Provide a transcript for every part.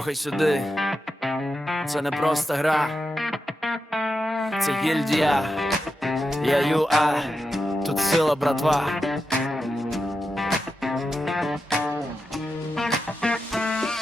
Слухай сюди. Це не просто гра. Це гільдія. Я ЮА. Тут сила, братва.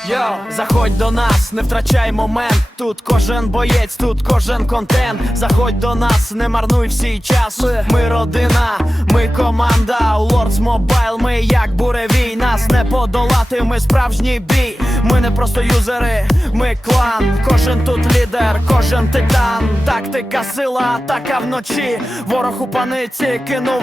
Йо, заходь до нас, не втрачай момент. Тут кожен боєць, тут кожен контент. Заходь до нас, не марнуй всій час. Ми родина, ми команда. У Lords Mobile ми як буревій. Нас не подолати, ми справжній бій. Ми не просто юзери, ми клан. Кожен тут лідер, кожен титан. Тактика, сила, атака вночі. Ворог у паниці кинув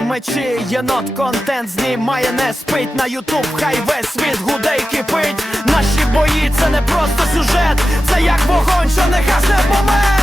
мечі. Єнот контент знімає, не спить на Ютуб. Хай весь світ гуде й кипить. Наші бої це не просто сюжет, це як вогонь, що не гасне момент.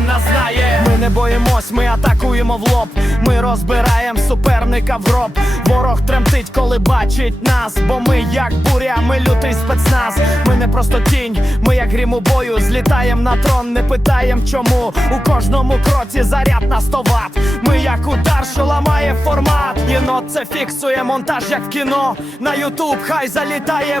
Знає. Ми не боїмось, ми атакуємо в лоб. Ми розбираємо суперника в гроб. Ворог тремтить, коли бачить нас. Бо ми як буря, ми лютий спецназ. Ми не просто тінь, ми як грім у бою. Злітаєм на трон, не питаєм чому. У кожному кроці заряд на 100 ватт. Ми як удар, що ламає формат. Єнот це фіксує монтаж, як в кіно. На Ютуб хай залітає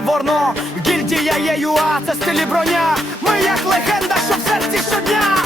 ворно. Гільдія є ЮА, це стилі броня. Ми як легенда, що в серці щодня.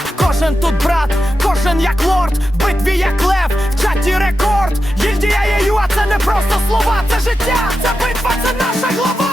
Кожен як лорд, битві як лев, в чаті рекорд. Гільдія є ЮА, це не просто слова, це життя, це битва, це наша глава.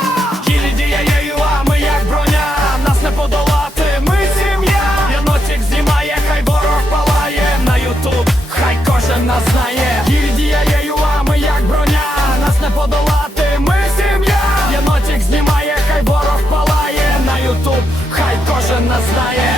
Гільдія є ЮА, ми як броня, нас не подолати, ми сім'я. Єнотік знімає, хай ворог палає на Ютуб, хай кожен нас знає. Гільдія є ЮА, ми як броня, нас не подолати, ми сім'я. Єнотік знімає, хай ворог палає на Ютуб, хай кожен нас знає.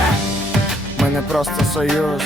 Ми не просто союз,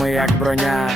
ми як броня,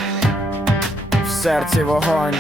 в серці вогонь,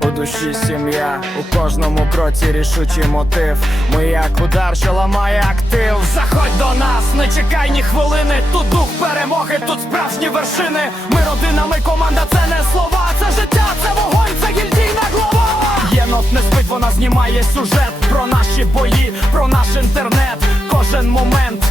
у душі сім'я, у кожному кроці рішучий мотив. Ми як удар, що ламає актив. Заходь до нас, не чекай ні хвилини. Тут дух перемоги, тут справжні вершини. Ми родина, ми команда, це не слова, це життя, це вогонь, це гільдійна глава. Єнот не спить, вона знімає сюжет про наші бої, про наш інтернет. Кожен момент.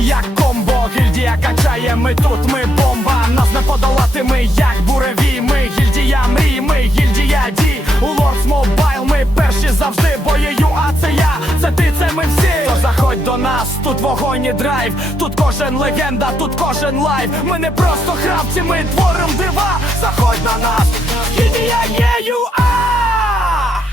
Як комбо, гільдія качає, ми тут, ми бомба, нас не подолати, ми як буреві, ми гільдія мрій, ми гільдія дій, у Lords Mobile ми перші завжди боєю, а це я, це ти, це ми всі. То заходь до нас, тут вогонь і драйв, тут кожен легенда, тут кожен лайв. Ми не просто храбці, ми творим дива.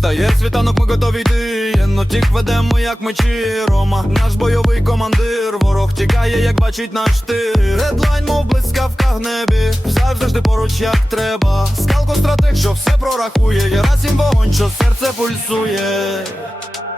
Стає світанок, ми готові йти. Єнотік ведемо, як мечі. Рома, наш бойовий командир. Ворог тікає, як бачить наш тир. Редлайн, мов блискавка в небі. Завжди поруч, як треба. Скалко стратег, що все прорахує. Єрасім вогонь, що серце пульсує.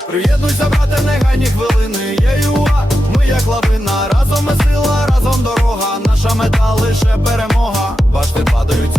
Приєднуйся, брате, негайні хвилини. Є ЮА, ми як лавина. Разом ми сила, разом дорога. Наша мета лише перемога. Башти падають,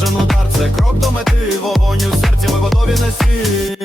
Кожен удар це крок до мети. Вогонь у серці, ми готові нести.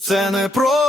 Це не просто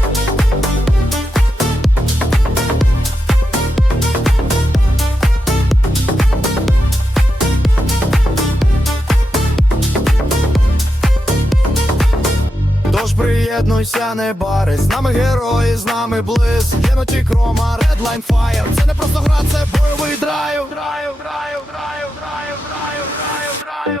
приєднуйся, не бари, з нами герої, з нами близ. Єноті Крома, Redline Fire. Це не просто гра, це бойовий драйв. Драйв, драйв, драйв, драйв, драйв, драйв, драйв.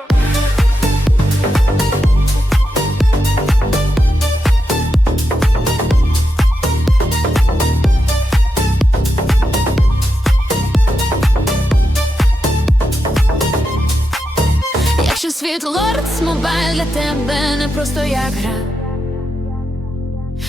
Світлорд мобайль для тебе не просто як гра.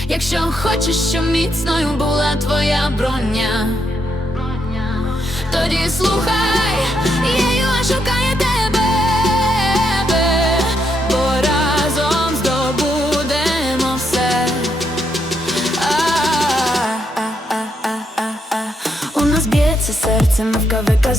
Якщо хочеш, щоб міцною була твоя броня, тоді слухай,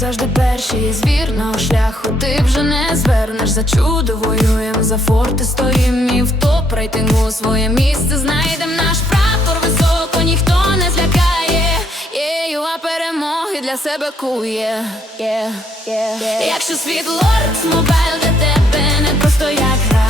завжди перші з вірного шляху ти вже не звернеш за чудо воюєм за форти стоїм і в топ рейтингу своє місце знайдем наш прапор високо, ніхто не злякає. Єю, а перемоги для себе кує. Yeah, yeah, yeah. Якщо світ лорд, мобайл для тебе не просто як гра.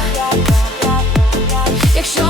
Якщо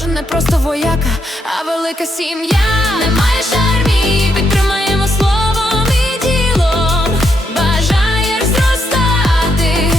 кожен не просто вояка, а велика сім'я. Не маєш армії, підтримаємо словом і ділом. Бажаєш зростати,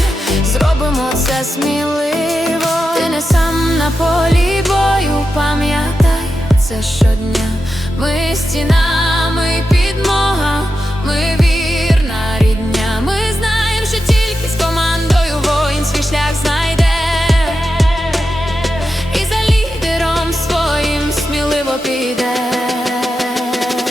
зробимо це сміливо. Ти не сам на полі бою, пам'ятай це щодня. Ми стінами підмога, ми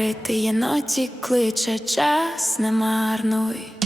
Шлях єноті кличе, час не марнуй.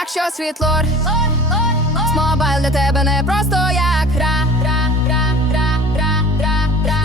Якщо світ лор, смобайл для тебе не просто як гра,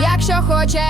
якщо хоче,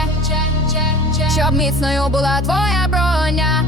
щоб міцною була твоя броня,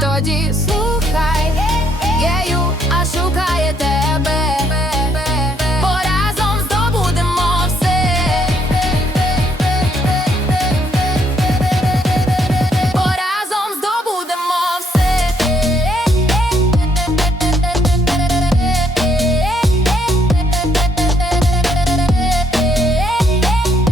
тоді слухай, гею, а шукає тебе.